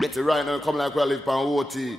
Get it right now, come like we live on OT.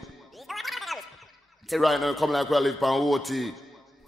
Get it right now, come like we live on OT.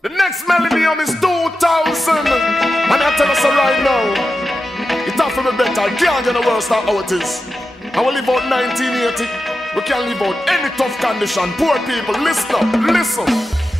The next millennium is 2000. And I tell us right now, it have to be better. Can't get the worse than how it is. I will live out 1980. We can't live out any tough condition. Poor people, listen up, listen.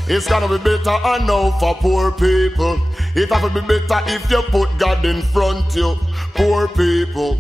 It's gonna be better, I know, for poor people. It have to be better if you put God in front you. Poor people.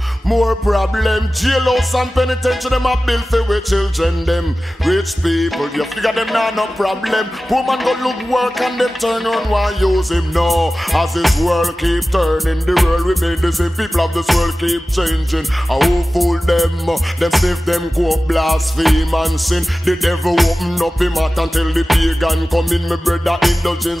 More problem, jailhouse and penitentiary them a bill for we children them. Rich people, you figure them now no problem. Poor man go look work and them turn on why use him now. As this world keep turning, the world remain the same. People of this world keep changing. I who fool them? Them sniff them quote blaspheme and sin. The devil open up him heart until the pagan come in. My brother indulging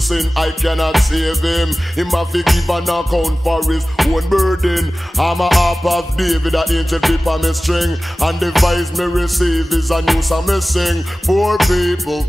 sin, I cannot save him. Him have to give an account for his own burden. I'm a harp of David, a ancient on me string. And the voice me receive is a new I'm missing Poor people.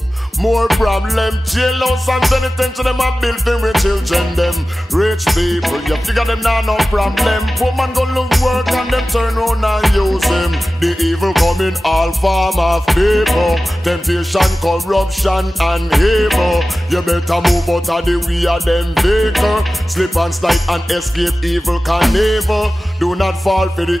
More problem, jailhouse and penitentiary them a building with children them. Rich people, you figure them now no problem. Poor man go look work and them turn around and use him. The evil coming all form of people. Temptation, corruption and evil. You better move out of the way of them vehicle. Slip and slide and escape evil carnival. Do not fall for the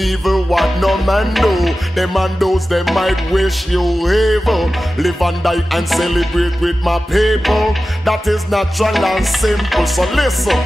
evil what no man do. Them and those they might wish you evil. Live and die and celebrate with my people. That is natural and simple. So listen,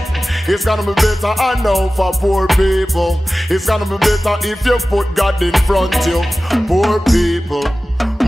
it's gonna be better I know for poor people. It's gonna be better if you put God in front you. Poor people.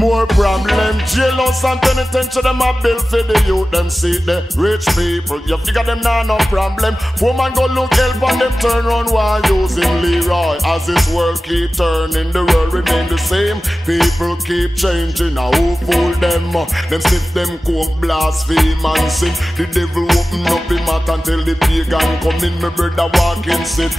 More problem, jailhouse and penitentiary them a bill for the youth. Them see the rich people. You figure them now no problem. Woman go look help and them turn around while using Leroy. As this world keep turning, the world remain the same. People keep changing. Now who fool them? Them uh, sniff them coke blaspheme and sin. The devil open up him mouth until the pagan come in. My brother walking sin.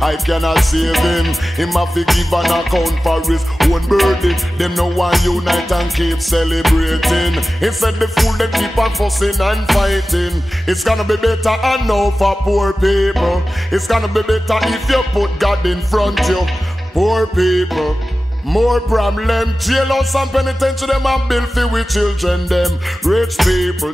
I cannot save him. Him have to give an account for his own burden. Them no one unite and keep celebrating. Instead, the fool they keep on fussing and fighting. It's gonna be better, I know, for poor people. It's gonna be better if you put God in front you. Poor people. More problem, jailhouse and penitentiary them bill for with children them. Rich people,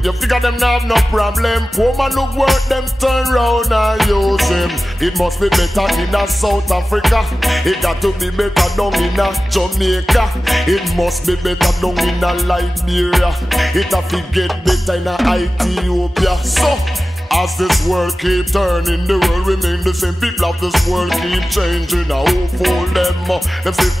you figure them now have no problem. Poor man look work them turn round and use him. It must be better in a South Africa. It got to be better down in a Jamaica. It must be better down in a Liberia. It have to get better in a Ethiopia. So. As this world keep turning, the world remain the same. People of this world keep changing. I who fool them? Uh, them if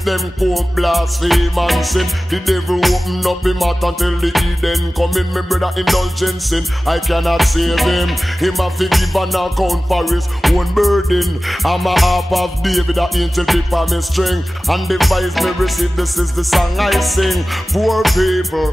them quote blaspheme and sin. The devil open up him mouth until the Eden come in. My brother indulgence sin. I cannot save him. Him have to give an account for his own burden. I'm a harp of David, a angel people me string. And the voice me receive, this is the song I sing. Poor people,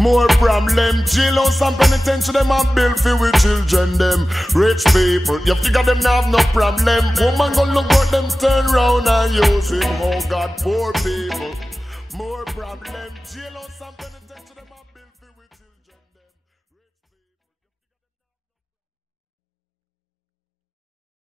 more problem. Jailhouse and penitentiary, them a build for with children rich people. You figure them now have no problem. Woman go look what them turn round and use him. Oh God, poor people. More problem. Jail or something. Them